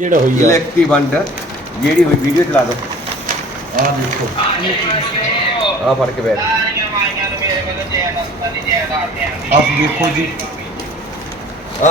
ਜਿਹੜਾ ਹੋਈ ਆ। ਲਿਖਤੀ ਵੰਡ ਜਿਹੜੀ ਹੋਈ ਵੀਡੀਓ ਚਲਾ ਦੋ ਆ ਦੇਖੋ। ਆ ਫੜ ਕੇ ਬੈਠ। ਆਪ ਦੇਖੋ ਜੀ। ਆ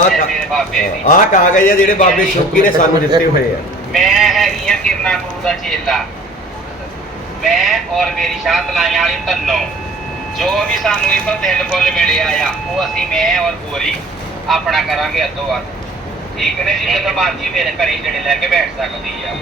ਆ ਕਾਗਜ਼ ਆ ਜਿਹੜੇ ਬਾਬੇ ਸ਼ੌਕੀ ਨੇ ਸਾਨੂੰ ਦਿੱਤੇ ਹੋਏ ਆ। ਮੈਂ ਹੈਗੀ ਆ ਕਿਰਨਾ ਗੁਰੂ ਦਾ ਚੇਲਾ। ਮੈਂ ਔਰ ਮੇਰੀ ਸ਼ਾਹ ਤਲਾਈਆਂ ਵਾਲੀ ਧੰਨੋ। ਜੋ ਵੀ ਸਾਨੂੰ ਇਥੋਂ ਦਿਲ ਫੁੱਲ ਮਿਲਿਆ ਆ ਉਹ ਅਸੀਂ ਮੈਂ ਔਰ ਗੋਰੀ ਆਪਣਾ ਕਰਾਂਗੇ ਅੱਧੋ ਵੱਧ ਠੀਕ ਨੇ ਜੀ ਜਦੋਂ ਬਾਜੀ ਮੇਰੇ ਘਰੇ ਜਿਹੜੇ ਲੈ ਕੇ ਬੈਠ ਸਕਦੀ ਆ।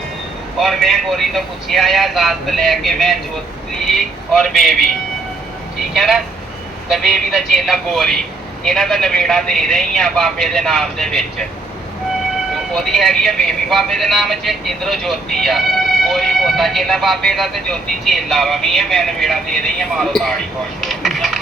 ਔਰ ਮੈਂ ਗੋਰੀ ਤੋਂ ਪੁੱਛਿਆ ਆ ਇਜਾਜ਼ਤ ਲੈ ਕੇ ਮੈਂ ਜੋਤੀ ਔਰ ਬੇਬੀ। ਠੀਕ ਹੈ ਨਾ? ਤੇ ਬੇਬੀ ਦਾ ਚੇਲਾ ਗੋਰੀ, ਇਹਨਾਂ ਦਾ ਨਵੇੜਾ ਦੇ ਰਹੀ ਆ ਬਾਬੇ ਦੇ ਨਾਮ ਦੇ ਵਿੱਚ। ਉਹਦੀ ਹੈਗੀ ਆ ਬੇਬੀ ਬਾਬੇ ਦੇ ਨਾਮ 'ਚ ਇਧਰੋਂ ਜੋਤੀ ਆ। ਗੋਰੀ ਪੋਤਾ ਚੇਲਾ ਬਾਬੇ ਦਾ ਤੇ ਜੋਤੀ ਚੇਲਾ ਵਾ। ਵੀ ਇਹ ਮੈਂ ਨਵੇੜਾ ਦੇ ਰਹੀ ਆ, ਮਾਰੋ ਤਾੜੀ, ਖੁਸ਼ ਹੋ। ਤੇ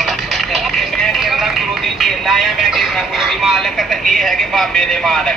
ਦੀ ਮੈਂ ਕਿਰਨਾ ਗੁਰੂ ਦੀ ਮਾਲਕ ਤੇ ਇਹ ਹੈਗੇ ਬਾਬੇ ਦੇ ਮਾਲਕ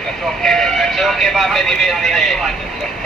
ਚੌਕੇ ਬਾਬੇ ਦੀ ਬੇਨਤੀ ਨੇ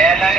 ਹੈ ਨਾ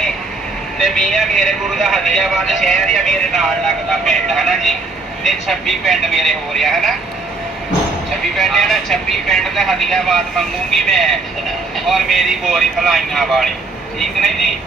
ਤੇ ਮੀਆਂ ਮੇਰੇ ਗੁਰੂ ਦਾ ਹਦੀਆਬਾਦ ਸ਼ਹਿਰ ਆ ਮੇਰੇ ਨਾਲ ਲੱਗਦਾ ਪਿੰਡ, ਹੈ ਨਾ ਜੀ? ਤੇ 26 ਪਿੰਡ ਮੇਰੇ ਹੋ ਰਿਹਾ, ਹੈ ਨਾ? 26 ਪਿੰਡ ਹੈ ਨਾ? 26 ਪਿੰਡ ਤੇ ਹਦੀਆਬਾਦ ਮੰਗੂਗੀ ਮੈਂ। ਔਰ ਮੇਰੀ ਗੋਰੀ ਭਲਾਈਆਂ ਵਾਲੀ। ਠੀਕ ਨਹੀਂ ਜੀ?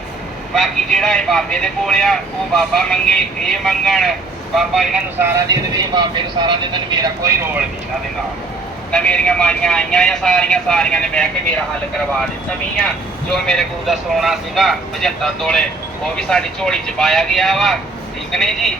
ਬਾਕੀ ਜਿਹੜਾ ਇਹ ਬਾਬੇ ਦੇ ਕੋਲ ਆ, ਉਹ ਬਾਬਾ ਮੰਗੇ, ਇਹ ਮੰਗਣ। ਬਾਬਾ ਇਹਨਾਂ ਨੂੰ ਸਾਰਾ ਦੇ ਦੇਵੇ ਬਾਬੇ ਨੂੰ ਸਾਰਾ ਦੇ ਦੇਣ, ਮੇਰਾ ਕੋਈ ਰੋਲ ਨਹੀਂ ਇਹਨਾਂ ਦੇ ਨਾਲ। ਤਾਂ ਮੇਰੀਆਂ ਮਾਈਆਂ ਆਈਆਂ ਆ ਸਾਰੀਆਂ ਸਾਰੀਆਂ ਨੇ ਬਹਿ ਕੇ ਮੇਰਾ ਹੱਲ ਕਰਵਾ ਦਿੱਤਾ ਮੀਆਂ। ਜੋ ਮੇਰੇ ਕੋਲ ਦਾ ਸੋਨਾ ਸੀਗਾ 75 ਤੋਲੇ ਉਹ ਵੀ ਸਾਡੀ ਝੋਲੀ ਚ ਪਾਇਆ ਗਿਆ ਵਾ। ਠੀਕ ਨਹੀਂ ਜੀ?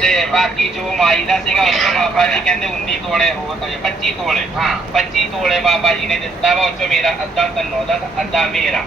ਤੇ ਬਾਕੀ ਜੋ ਮਾਈ ਦਾ ਸੀਗਾ ਉਸ ਤੋਂ ਬਾਬਾ ਜੀ ਕਹਿੰਦੇ 19 ਤੋਲੇ ਹੋਰ ਤਾਂ 25 ਤੋਲੇ। ਹਾਂ। 25 ਤੋਲੇ ਬਾਬਾ ਜੀ ਨੇ ਦਿੱਤਾ ਵਾ ਉਹ ਚੋਂ ਮੇਰਾ ਅੱਧਾ ਤਨੋ ਦਾ ਤੇ ਅੱਧਾ ਮੇਰਾ।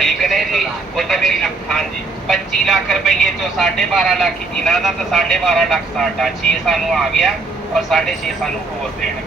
ਠੀਕ ਨੇ ਜੀ? ਉਹ ਤਾਂ ਮੇਰੀ ਹਾਂਜੀ 25 ਲੱਖ ਰੁਪਏ ਚੋਂ 12.5 ਲੱਖ ਇਹਨਾਂ ਦਾ ਤੇ 12.5 ਲੱਖ ਸਾਡਾ 6 ਸਾਨੂੰ ਆ ਗਿਆ ਔਰ 6.5 ਸਾਨੂੰ ਹੋਰ ਦੇਣ।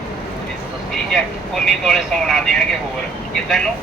ਠੀਕ ਹੈ 19 ਤੋਲੇ ਸੋਨਾ ਦੇਣਗੇ ਹੋਰ। ਕਿਦਾਂ ਨੂੰ?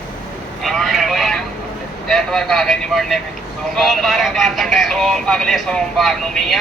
ਐਤਵਾਰ ਕਾਗਜ਼ ਬਣਨੇ ਫਿਰ। ਸੋਮਵਾਰ ਅਗਲੇ ਸੋਮ ਅਗਲੇ ਸੋਮਵਾਰ ਨੂੰ ਮੀਆਂ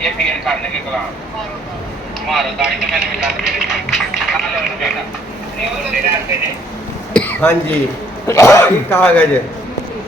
ਇਹ ਫੇਰ ਕਰਨਗੇ ਗੁਲਾਮ ਮਾਰੋ ਦਾੜੀ ਤੇ ਮੈਨੂੰ ਵੀ ਲੱਗ ਗਈ ਆ ਲਓ ਬੇਟਾ। ਨਹੀਂ ਉਹ ਤੇਰੇ ਹੱਥੇ ਨੇ। ਹਾਂਜੀ। ਕਾਗਜ਼।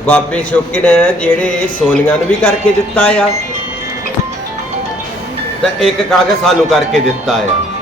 ਬਾਬੇ ਸ਼ੌਕੀ ਨੇ ਜਿਹੜੇ ਸੋਨੀਆਂ ਨੂੰ ਵੀ ਕਰਕੇ ਦਿੱਤਾ ਆ ਤੇ ਇੱਕ ਕਾਗਜ਼ ਸਾਨੂੰ ਕਰਕੇ ਦਿੱਤਾ ਆ।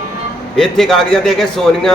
ਇੱਥੇ ਕਾਗਜ਼ਾਂ ਤੇ ਕਿ ਸੋਨੀਆ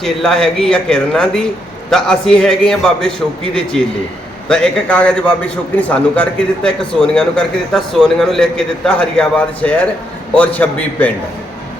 ਚੇਲਾ ਹੈਗੀ ਆ ਕਿਰਨਾਂ ਦੀ, ਤਾਂ ਅਸੀਂ ਹੈਗੇ ਆ ਬਾਬੇ ਸ਼ੋਕੀ ਦੇ ਚੇਲੇ। ਤਾਂ ਇੱਕ ਕਾਗਜ਼ ਬਾਬੇ ਸ਼ੋਕੀ ਨੇ ਸਾਨੂੰ ਕਰਕੇ ਦਿੱਤਾ, ਇੱਕ ਸੋਨੀਆ ਨੂੰ ਕਰਕੇ ਦਿੱਤਾ, ਸੋਨੀਆ ਨੂੰ ਲਿਖ ਕੇ ਦਿੱਤਾ ਹਰੀਆਬਾਦ ਸ਼ਹਿਰ ਔਰ 26 ਪਿੰਡ।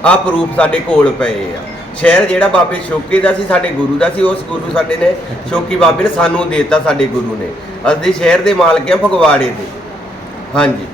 ਆ ਪ੍ਰੂਫ ਸਾਡੇ ਕੋਲ ਪਏ ਆ। ਸ਼ਹਿਰ ਜਿਹੜਾ ਬਾਬੇ ਸ਼ੋਕੀ ਦਾ ਸੀ, ਸਾਡੇ ਗੁਰੂ ਦਾ ਸੀ, ਉਸ ਗੁਰੂ ਸਾਡੇ ਨੇ, ਸ਼ੋਕੀ ਬਾਬੇ ਨੇ ਸਾਨੂੰ ਦੇਤਾ ਸਾਡੇ ਗੁਰੂ ਨੇ। ਅਸੀਂ ਸ਼ਹਿਰ ਦੇ ਮਾਲਕ ਆ, ਫਗਵਾੜੇ ਦੇ। ਹਾਂਜੀ।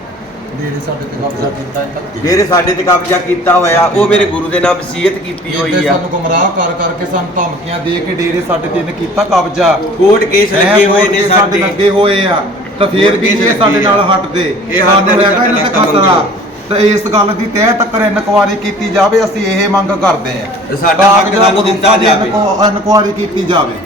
ਡੇਰੇ ਸਾਡੇ ਤੇ ਕਬਜ਼ਾ ਕੀਤਾ ਹੈ ਧੱਕੇ ਜਿਹੜੇ ਸਾਡੇ ਤੇ ਕਬਜ਼ਾ ਕੀਤਾ ਹੋਇਆ ਉਹ ਮੇਰੇ ਗੁਰੂ ਦੇ ਨਾਮ ਵਸੀਅਤ ਕੀਤੀ ਹੋਈ ਆ। ਸਾਨੂੰ ਗੁੰਮਰਾਹ ਕਰ ਕਰਕੇ ਸਾਨੂੰ ਧਮਕੀਆਂ ਦੇ ਕੇ ਡੇਰੇ ਸਾਡੇ ਤੇ ਇਹਨੇ ਕੀਤਾ ਕਬਜ਼ਾ। ਕੋਰਟ ਕੇਸ ਲੱਗੇ ਹੋਏ ਨੇ ਸਾਡੇ ਲੱਗੇ ਹੋਏ ਆ। ਤਾਂ ਫੇਰ ਵੀ ਇਹ ਸਾਡੇ ਨਾਲ। ਹਟਦੇ। ਇਹ ਸਾਨੂੰ ਹਟਦੇ ਹੈਗਾ ਇਹਨਾਂ ਤੇ ਸਾਡਾ ਖਤਰਾ। ਤੇ ਇਸ ਗੱਲ ਦੀ ਤਹਿ ਤੱਕ ਇਨਕੁਆਰੀ ਕੀਤੀ ਜਾਵੇ ਅਸੀਂ ਇਹ ਮੰਗ ਕਰਦੇ ਆ ਸਾਡਾ ਹੱਕ ਸਾਨੂੰ ਦਿੱਤਾ ਜਾਵੇ। ਇਨਕੁਆਰੀ ਕੀਤੀ ਜਾਵੇ।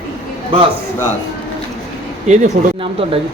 ਬਸ। ਬਸ। ਇਹਦੇ ਫੋਟੋ ਨਾਮ ਤੁਹਾਡਾ ਜੀ?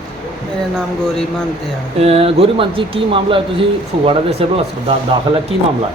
ਮੇਰਾ ਨਾਮ ਗੋਰੀ ਮਹੰਤ ਆ। ਅਹ ਗੋਰੀ ਮੰਤ ਜੀ ਕੀ ਮਾਮਲਾ ਹੈ? ਤੁਸੀਂ ਫਗਵਾੜਾ ਦੇ ਸਿਵਲ ਹਸਪਤਾਲ ਦਾਖਲ ਹੈ। ਕੀ ਮਾਮਲਾ ਹੈ?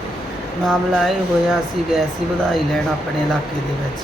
ਮਾਮਲਾ ਇਹ ਹੋਇਆ ਅਸੀਂ ਗਏ ਸੀ ਵਧਾਈ ਲੈਣ ਆਪਣੇ ਇਲਾਕੇ ਦੇ ਵਿੱਚ।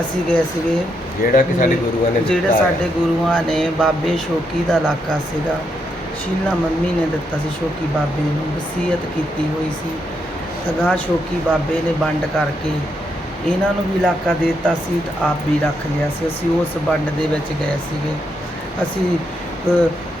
ਅਸੀਂ ਗਏ ਸੀਗੇ। ਜਿਹੜਾ ਕਿ ਸਾਡੇ ਗੁਰੂਆਂ ਨੇ ਜਿਹੜੇ ਦਿੱਤਾ ਸਾਡੇ ਗੁਰੂਆਂ ਨੇ ਬਾਬੇ ਸ਼ੋਕੀ ਦਾ ਇਲਾਕਾ ਸੀਗਾ। ਸ਼ੀਲਾ ਮੰਮੀ ਨੇ ਦਿੱਤਾ ਸੀ ਸ਼ੋਕੀ ਬਾਬੇ ਨੂੰ। ਵਸੀਅਤ ਕੀਤੀ ਹੋਈ ਸੀ। ਤਗਾ ਸ਼ੋਕੀ ਬਾਬੇ ਨੇ ਵੰਡ ਕਰਕੇ ਇਹਨਾਂ ਨੂੰ ਵੀ ਇਲਾਕਾ ਦੇ ਦਿੱਤਾ ਸੀ ਤੇ ਆਪ ਵੀ ਰੱਖ ਲਿਆ ਸੀ। ਅਸੀਂ ਉਸ ਵੰਡ ਦੇ ਵਿੱਚ ਗਏ ਸੀਗੇ। ਅਸੀਂ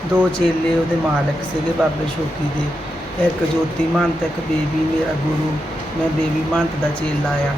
ਦੋ ਚੇਲੇ ਉਹਦੇ ਮਾਲਕ ਸੀਗੇ ਬਾਬੇ ਸ਼ੋਕੀ ਦੇ। ਇੱਕ ਜੋਤੀ ਮਹੰਤ ਇੱਕ ਬੇਬੀ, ਮੇਰਾ ਗੁਰੂ। ਮੈਂ ਬੇਬੀ ਮਹੰਤ ਦਾ ਚੇਲਾ ਆ।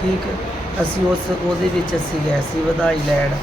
ਠੀਕ? ਅਸੀਂ ਉਸ, ਉਹਦੇ ਵਿੱਚ ਅਸੀਂ ਗਏ ਸੀ ਵਧਾਈ ਲੈਣ।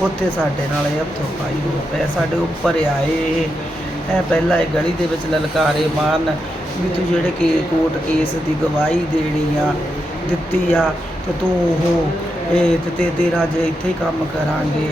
ਉੱਥੇ ਸਾਡੇ ਨਾਲ ਇਹ ਹੱਥੋਂ ਪਾਈ ਹੋ ਪਿਆ ਸਾਡੇ ਉੱਪਰ ਆਏ ਇਹ। ਪਹਿਲਾਂ ਇਹ ਗਲੀ ਦੇ ਵਿੱਚ ਲਲਕਾਰੇ ਮਾਰਨ ਵੀ ਤੂੰ ਜਿਹੜੇ ਕੇ ਕੋਰਟ ਕੇਸ ਦੀ ਗਵਾਹੀ ਦੇਣੀ ਆ, ਦਿੱਤੀ ਆ, ਤੇ ਤੂੰ ਉਹ ਇਹ ਤੇ ਤੇ ਤੇਰਾ ਜੇ ਇੱਥੇ ਹੀ ਕੰਮ ਕਰਾਂਗੇ।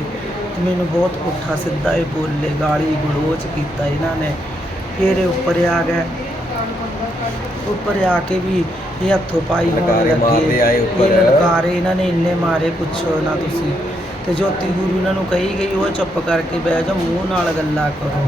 ਤੇ ਮੈਨੂੰ ਬਹੁਤ ਪੁੱਠਾ ਸਿੱਧਾ ਇਹ ਬੋਲੇ ਗਾਲੀ ਗਲੋਚ ਕੀਤਾ ਇਹਨਾਂ ਨੇ। ਫਿਰ ਇਹ ਉੱਪਰ ਆ ਗਏ। ਉੱਪਰ ਆ ਕੇ ਵੀ ਇਹ ਹੱਥੋਂ ਪਾਈ ਹੋਣ ਲੱਗੇ। ਇਹ ਲਲਕਾਰੇ ਇਹਨਾਂ ਨੇ ਇੰਨੇ ਮਾਰੇ ਪੁੱਛੋ ਨਾ ਤੁਸੀਂ। ਤੇ ਜੋਤੀ ਗੁਰੂ ਇਹਨਾਂ ਨੂੰ ਕਹੀ ਗਈ ਉਹ ਚੁੱਪ ਕਰਕੇ ਬਹਿ ਜਾ ਮੂੰਹ ਨਾਲ ਗੱਲਾਂ ਕਰੋ।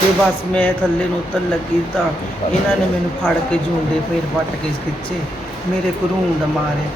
ਤੇ ਬਸ ਮੈਂ ਥੱਲੇ ਨੂੰ ਉਤਰ ਲੱਗੀ ਤਾਂ ਇਹਨਾਂ ਨੇ ਮੈਨੂੰ ਫੜ ਕੇ ਜੂੰਡੇ ਫੇਰ ਫੱਟ ਕੇ ਖਿੱਚੇ। ਮੇਰੇ ਕਰੂੰਡ ਮਾਰੇ।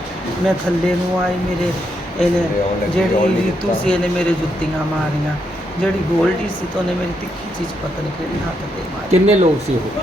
ਮੈਂ ਥੱਲੇ ਨੂੰ ਆਈ ਮੇਰੇ ਇਹਨੇ ਜਿਹੜੀ ਰੀਤੂ ਸੀ ਇਹਨੇ ਮੇਰੇ ਜੁੱਤੀਆਂ ਮਾਰੀਆਂ। ਜਿਹੜੀ ਗੋਲਡੀ ਸੀ ਤਾਂ ਉਹਨੇ ਮੇਰੀ ਤਿੱਖੀ ਚੀਜ਼ ਪਤਾ ਨਹੀਂ ਕਿਹੜੀ ਹੱਥ ਤੇ ਮਾਰੀ। ਕਿੰਨੇ ਲੋਕ ਸੀ ਉਹ?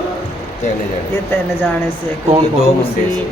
ਤਿੰਨ ਜਣੇ। ਇਹ ਤਿੰਨ ਜਾਣੇ ਸੀ ਇੱਕ ਕੌਣ- ਰੀਤੂ ਦੋ ਮੁੰਡੇ ਸੀ ਸੀ।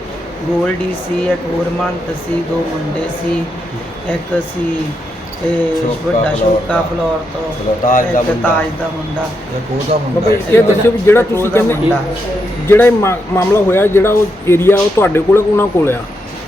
ਗੋਲਡੀ ਸੀ ਇੱਕ ਹੋਰ ਮੰਤ ਸੀ ਦੋ ਮੁੰਡੇ ਸੀ ਇੱਕ ਸੀ ਤੇ ਵੱਡਾ ਸ਼ੋਕਾ ਦਾ। ਫਲੋਰ ਤੋਂ ਤਾਜ ਦਾ ਮੁੰਡਾ। ਤਾਜ ਦਾ ਮੁੰਡਾ। ਇੱਕ ਉਹਦਾ ਮੁੰਡਾ। ਇਹ ਦੱਸਿਓ ਵੀ ਜਿਹੜਾ ਤੁਸੀਂ ਕਹਿੰਦੇ। ਜਿਹੜਾ ਇਹ ਮਾ- ਮਾਮਲਾ ਹੋਇਆ ਜਿਹੜਾ ਉਹ ਏਰੀਆ ਉਹ ਤੁਹਾਡੇ ਕੋਲ ਉਹਨਾਂ ਕੋਲ ਆ?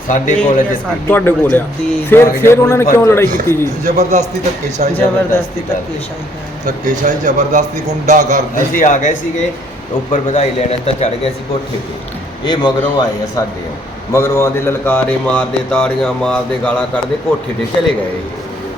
ਸਾਡੇ ਕੋਲ ਸਾਡੀ ਤੁਹਾਡੇ ਕੋਲ ਆ। ਫਿਰ ਫਿਰ ਉਹਨਾਂ ਨੇ ਕਿਉਂ ਲੜਾਈ ਕੀਤੀ ਜੀ? ਜ਼ਬਰਦਸਤੀ ਧੱਕੇਸ਼ਾਹੀ ਜ਼ਬਰਦਸਤੀ ਧੱਕੇਸ਼ਾਹੀ ਕਰ ਧੱਕੇਸ਼ਾਹੀ ਜ਼ਬਰਦਸਤੀ ਗੁੰਡਾ ਕਰਦੀ। ਅਸੀਂ ਆ ਗਏ ਸੀਗੇ ਉੱਪਰ ਵਧਾਈ ਲੈਣ ਤਾਂ ਚੜ ਗਏ ਸੀ ਕੋਠੇ ਤੇ। ਇਹ ਮਗਰੋਂ ਆਏ ਆ ਸਾਡੇ ਮਗਰੋਂ ਆਂਦੇ ਲਲਕਾਰੇ ਮਾਰਦੇ ਤਾੜੀਆਂ ਮਾਰਦੇ ਗਾਲਾਂ ਕੱਢਦੇ ਕੋਠੇ ਤੇ ਚਲੇ ਗਏ।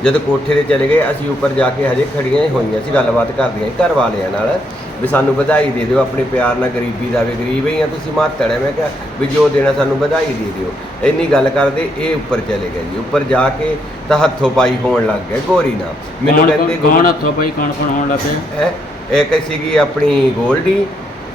ਜਦ ਕੋਠੇ ਤੇ ਚਲੇ ਗਏ ਅਸੀਂ ਉੱਪਰ ਜਾ ਕੇ ਹਜੇ ਖੜੀਆਂ ਹੀ ਹੋਈਆਂ ਸੀ ਗੱਲਬਾਤ ਕਰਦੀਆਂ ਸੀ ਘਰ ਵਾਲਿਆਂ ਨਾਲ ਵੀ ਸਾਨੂੰ ਵਧਾਈ ਦੇ ਦਿਓ ਆਪਣੇ ਪਿਆਰ ਨਾਲ ਗਰੀਬੀ ਦਾ ਵੀ ਗਰੀਬ ਹੀ ਆ ਤੁਸੀਂ ਮਾਤੜ ਹੈ ਮੈਂ ਕਿਹਾ ਵੀ ਜੋ ਦੇਣਾ ਸਾਨੂੰ ਵਧਾਈ ਦੇ ਦਿਓ। ਇੰਨੀ ਗੱਲ ਕਰਦੇ ਇਹ ਉੱਪਰ ਚਲੇ ਗਏ ਜੀ। ਉੱਪਰ ਜਾ ਕੇ ਤਾਂ ਹੱਥੋਂ ਪਾਈ ਹੋਣ ਲੱਗ ਗਏ ਗੋਰੀ ਨਾਲ। ਮੈਨੂੰ ਕਹਿੰਦੇ ਕੌਣ ਹੱਥੋਂ ਭਾਈ ਕੌਣ ਕੌਣ ਹੋਣ ਲੱਗ ਪਿਆ ਹੈ? ਇੱਕ ਸੀਗੀ ਆਪਣੀ ਗੋਲਡੀ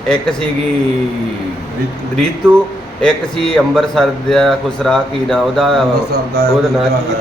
ਇੱਕ ਸੀਗੀ ਰੀਤੂ ਇੱਕ ਸੀ ਅੰਮ੍ਰਿਤਸਰ ਦਾ ਖੁਸਰਾ ਕੀ ਨਾ ਉਹਦਾ? ਉਹਦਾ ਨਾਂ ਕੀ?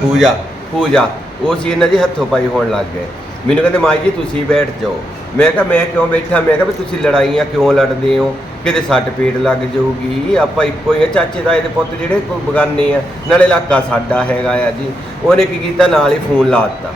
ਪੂਜਾ ਪੂਜਾ। ਉਹ ਸੀ ਇਹਨਾਂ ਦੀ ਹੱਥੋਂ ਪਾਈ ਹੋਣ ਲੱਗ ਗਏ। ਮੈਨੂੰ ਕਹਿੰਦੇ ਮਾਈ ਜੀ ਤੁਸੀਂ ਬੈਠ ਜਾਓ। ਮੈਂ ਕਿਹਾ ਮੈਂ ਕਿਉਂ ਬੈਠਾ? ਮੈਂ ਕਿਹਾ ਵੀ ਤੁਸੀਂ ਲੜਾਈਆਂ ਕਿਉਂ ਲੜਦੇ ਹੋ? ਕਿਤੇ ਸੱਟ ਪੇਟ ਲੱਗ ਜਾਊਗੀ। ਆਪਾਂ ਇੱਕੋ ਹੀ ਆ ਚਾਚੇ ਤਾਏ ਦੇ ਪੁੱਤ ਜਿਹੜੇ ਕੋਈ ਬਗਾਨੇ ਆ। ਨਾਲੇ ਇਲਾਕਾ ਸਾਡਾ ਹੈਗਾ ਆ ਜੀ। ਉਹਨੇ ਕੀ ਕੀਤਾ? ਨਾਲ ਹੀ ਫੋਨ ਲਾ ਦਿੱਤਾ।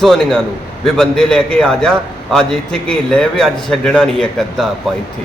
ਸੋਨੀਆਂ ਨੂੰ ਵੀ ਬੰਦੇ ਲੈ ਕੇ ਆ ਜਾ। ਅੱਜ ਇੱਥੇ ਘੇਰ ਲੈ ਵੀ ਅੱਜ ਛੱਡਣਾ ਨਹੀਂ ਇੱਕ ਅੱਧਾ ਆਪਾਂ ਇੱਥੇ।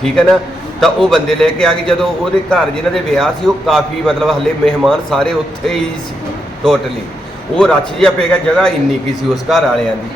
ਠੀਕ ਹੈ ਨਾ? ਤਾਂ ਉਹ ਬੰਦੇ ਲੈ ਕੇ ਆ ਗਏ। ਜਦੋਂ ਉਹਦੇ ਘਰ ਜਿਹਨਾਂ ਦੇ ਵਿਆਹ ਸੀ, ਉਹ ਕਾਫੀ ਮਤਲਬ ਹੱਲੇ ਮਹਿਮਾਨ ਸਾਰੇ ਉੱਥੇ ਹੀ ਸੀ ਟੋਟਲੀ ਉਹ ਰੱਛ ਜਿਹਾ ਪੈ ਗਿਆ, ਜਗ੍ਹਾ ਇੰਨੀ ਕੀ ਸੀ ਉਸ ਘਰ ਵਾਲਿਆਂ ਦੀ।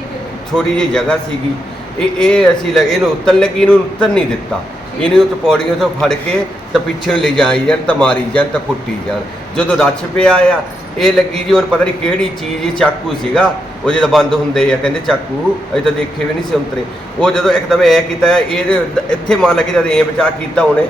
ਛੋਟੀ ਜਿਹੀ ਜਗ੍ਹਾ ਸੀਗੀ। ਇਹ ਇਹ ਅਸੀਂ ਲੱਗੇ ਇਹਨੂੰ ਉੱਤਰ ਲੱਗੀ ਇਹਨੂੰ ਉੱਤਰ ਨਹੀਂ ਦਿੱਤਾ। ਇਹਨੂੰ ਤਾਂ ਪੌੜੀਆਂ ਤੋਂ ਫੜ ਕੇ ਤਾਂ ਪਿੱਛੇ ਨੂੰ ਲੈ ਜਾਈ ਜਾਣ, ਤਾਂ ਮਾਰੀ ਜਾਣ, ਤਾਂ ਕੁੱਟੀ ਜਾਣ। ਜਦੋਂ ਰੱਛ ਪਿਆ ਆ ਇਹ ਲੱਗੀ ਜੀ ਹੁਣ ਪਤਾ ਨਹੀਂ ਕਿਹੜੀ ਚੀਜ਼, ਇਹ ਚਾਕੂ ਸੀਗਾ। ਉਹ ਜਦੋਂ ਬੰਦ ਹੁੰਦੇ ਆ, ਕਹਿੰਦੇ ਚਾਕੂ, ਅਜੇ ਤਾਂ ਦੇਖੇ ਵੀ ਨਹੀਂ ਸੀ ਉਤਰੇ। ਉਹ ਜਦੋਂ ਇੱਕਦਮ ਐ ਕੀਤਾ, ਇਹਦੇ ਇੱਥੇ ਮਾਰ ਲੱਗੇ, ਜਦ ਐ ਬਚਾ ਕੀਤਾ ਉਹਨੇ,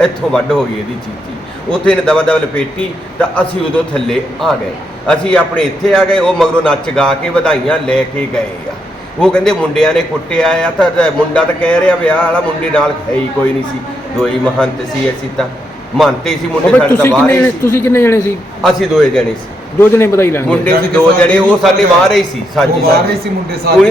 ਇੱਥੋਂ ਵੱਢ ਹੋ ਗਈ ਇਹਦੀ ਚੀਚੀ ਉੱਥੇ ਇਹਨੇ ਦਵਾ ਦਵਾ ਲਪੇਟੀ, ਤਾਂ ਅਸੀਂ ਉਦੋਂ ਥੱਲੇ ਆ ਗਏ। ਅਸੀਂ ਆਪਣੇ ਇੱਥੇ ਆ ਗਏ, ਉਹ ਮਗਰੋਂ ਨੱਚ ਗਾ ਕੇ ਵਧਾਈਆਂ ਲੈ ਕੇ ਗਏ ਆ। ਉਹ ਕਹਿੰਦੇ ਮੁੰਡਿਆਂ ਨੇ ਕੁੱਟਿਆ ਆ, ਤਾਂ ਤਾਂ ਮੁੰਡਾ ਤਾਂ ਕਹਿ ਰਿਹਾ ਵਿਆਹ ਵਾਲਾ ਮੁੰਡੇ ਨਾਲ ਹੈ ਹੀ ਕੋਈ ਨਹੀਂ ਸੀ। ਦੋਈ ਮਹੰਤ ਸੀ ਅਸੀਂ ਤਾਂ। ਮਹੰਤੇ ਸੀ ਮੁੰਡੇ ਬਾਬਾ ਸਾਡੇ ਤਾਂ ਤੁਸੀਂ ਬਾਹਰ ਕਿੰਨੇ ਹੀ ਸੀ। ਤੁਸੀਂ ਕਿੰਨੇ ਜਣੇ ਸੀ? ਅਸੀਂ ਦੋਏ ਜਣੇ ਸੀ। ਦੋ ਜਣੇ ਵਧਾਈ ਲੈਣਗੇ। ਮੁੰਡੇ ਸੀ ਦੋ ਜਣੇ ਉਹ ਸਾਡੀ ਬਾਹਰ ਹੀ ਸੀ ਸਾਜੀ ਉਹ ਬਾਹਰ ਹੀ ਸੀ ਮੁੰਡੇ ਸਾਰੇ। ਕੋਈ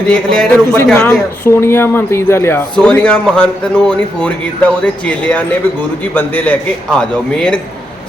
ਦੇਖ ਲਿਆ ਇਹਨਾਂ ਨੂੰ ਉੱਪਰ ਤੁਸੀਂ ਨਾਮ ਚੜਦੇ ਆ। ਸੋਨੀਆ ਮਹੰਤੀ ਦਾ ਲਿਆ। ਸੋਨੀਆ ਮਹੰਤ ਨੂੰ ਉਹਨੇ ਫੋਨ ਕੀਤਾ ਉਹਦੇ ਚੇਲਿਆਂ ਨੇ ਵੀ ਗੁਰੂ ਜੀ ਬੰਦੇ ਲੈ ਕੇ ਆ ਜਾਓ। ਮੇਨ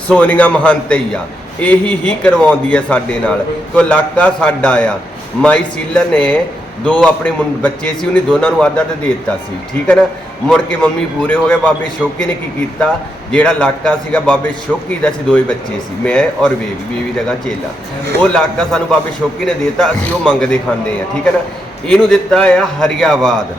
ਸੋਨੀਆ ਮਹੰਤ ਹੀ ਆ। ਇਹੀ ਹੀ ਕਰਵਾਉਂਦੀ ਹੈ ਸਾਡੇ ਨਾਲ। ਕੋ ਇਲਾਕਾ ਸਾਡਾ ਆ। ਮਾਈ ਸੀਲਰ ਨੇ ਦੋ ਆਪਣੇ ਬੱਚੇ ਸੀ ਉਹਨੇ ਦੋਨਾਂ ਨੂੰ ਅੱਧ ਅੱਧ ਦੇ ਦਿੱਤਾ ਸੀ ਠੀਕ ਹੈ ਨਾ? ਮੁੜ ਕੇ ਮੰਮੀ ਪੂਰੇ ਹੋ ਗਏ ਬਾਬੇ ਸ਼ੋਕੀ ਨੇ ਕੀ ਕੀਤਾ? ਜਿਹੜਾ ਇਲਾਕਾ ਸੀਗਾ ਬਾਬੇ ਸ਼ੋਕੀ ਦਾ ਸੀ ਦੋਏ ਬੱਚੇ ਸੀ ਮੈਂ ਔਰ ਬੇਬੀ ਬੇਬੀ ਦਾ ਚੇਲਾ। ਉਹ ਇਲਾਕਾ ਸਾਨੂੰ ਬਾਬੇ ਸ਼ੋਕੀ ਨੇ ਦਿੱਤਾ ਅਸੀਂ ਉਹ ਮੰਗਦੇ ਖਾਂਦੇ ਆ ਠੀਕ ਹੈ ਨਾ? ਇਹਨੂੰ ਦਿੱਤਾ ਆ ਹਰੀਆਬਾਦ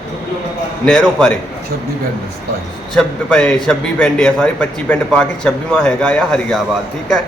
ਨਹਿਰੋ ਪਰੇ। 26 ਪਿੰਡ 27 ਛੱਬੀ ਪਏ 26 ਪਿੰਡ ਆ ਸਾਰੇ 25 ਪਿੰਡ ਪਾ ਕੇ 26ਵਾਂ ਹੈਗਾ ਆ ਹਰੀਆਬਾਦ ਠੀਕ ਹੈ?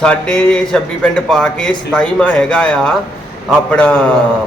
ਸਾਡੇ 26 ਪਿੰਡ ਪਾ ਕੇ 27ਵਾਂ ਹੈਗਾ ਆ ਆਪਣਾ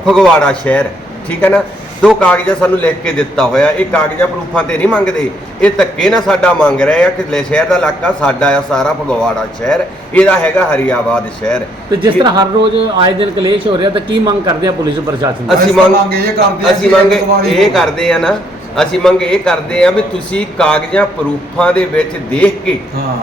ਫਗਵਾੜਾ ਸ਼ਹਿਰ ਠੀਕ ਹੈ ਨਾ? ਦੋ ਕਾਗਜ਼ਾਂ ਸਾਨੂੰ ਲਿਖ ਕੇ ਦਿੱਤਾ ਹੋਇਆ ਇਹ ਕਾਗਜ਼ਾਂ ਪ੍ਰੂਫਾਂ ਤੇ ਨਹੀਂ ਮੰਗਦੇ। ਇਹ ਧੱਕੇ ਨਾਲ ਸਾਡਾ ਮੰਗ ਰਹੇ ਆ ਕਿ ਲੈ ਸ਼ਹਿਰ ਦਾ ਇਲਾਕਾ ਸਾਡਾ ਆ ਸਾਰਾ ਫਗਵਾੜਾ ਸ਼ਹਿਰ ਇਹਦਾ ਹੈਗਾ ਹਰੀਆਬਾਦ ਸ਼ਹਿਰ। ਤੇ ਜਿਸ ਤਰ੍ਹਾਂ ਹਰ ਰੋਜ਼ ਆਏ ਦਿਨ ਕਲੇਸ਼ ਹੋ ਰਿਹਾ ਤਾਂ ਕੀ ਮੰਗ ਕਰਦੇ ਆ ਪੁਲਿਸ ਪ੍ਰਸ਼ਾਸਨ? ਅਸੀਂ ਮੰਗ ਇਹ ਕਰਦੇ ਆ ਅਸੀਂ ਮੰਗ ਇਹ। ਕਰਦੇ ਆ ਨਾ ਅਸੀਂ ਮੰਗ ਇਹ ਕਰਦੇ ਆ ਵੀ ਤੁਸੀਂ ਕਾਗਜ਼ਾਂ ਪ੍ਰੂਫਾਂ ਦੇ ਵਿੱਚ ਦੇਖ ਕੇ ਹਾਂ।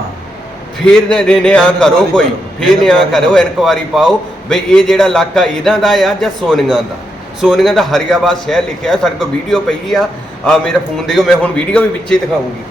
ਫਿਰ ਨੇ ਨਿਆਂ Inquiry ਕਰੋ ਕੋਈ ਫਿਰ ਨਿਆਂ inquiry ਕਰੋ। ਇਨਕੁਆਰੀ ਪਾਓ। ਵੀ ਇਹ ਜਿਹੜਾ ਇਲਾਕਾ ਇਹਨਾਂ ਦਾ ਆ ਜਾਂ ਸੋਨੀਆਂ ਦਾ? ਸੋਨੀਆਂ ਦਾ ਹਰੀਆਬਾਦ ਸ਼ਹਿਰ ਲਿਖਿਆ ਸਾਡੇ ਕੋਲ ਵੀਡੀਓ ਪਈ ਆ। ਆ ਮੇਰਾ ਫੋਨ ਦੇਖੋ ਮੈਂ ਹੁਣ ਵੀਡੀਓ ਵੀ ਵਿੱਚੇ ਦਿਖਾਉਂਗੀ।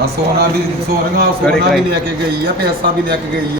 ਆ ਸੋਨਾ ਵੀ ਸੋਨੀਆਂ ਸੋਨਾ ਵੀ ਲੈ ਕੇ ਗਈ ਆ ਪੈਸਾ ਵੀ ਲੈ ਕੇ ਗਈ ਆ।